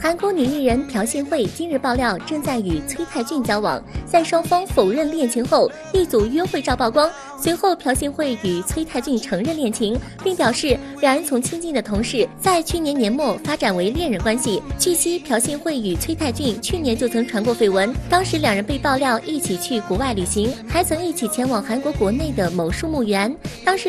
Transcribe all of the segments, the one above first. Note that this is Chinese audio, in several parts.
韩国女艺人朴信惠今日爆料正在与崔泰俊交往，在双方否认恋情后，一组约会照曝光。随后，朴信惠与崔泰俊承认恋情，并表示两人从亲近的同事，在去年年末发展为恋人关系。据悉，朴信惠与崔泰俊去年就曾传过绯闻，当时两人被爆料一起去国外旅行，还曾一起前往韩国国内的某树木园。当时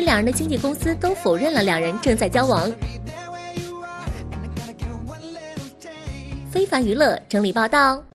两人的经纪公司都否认了两人正在交往。非凡娱乐整理报道。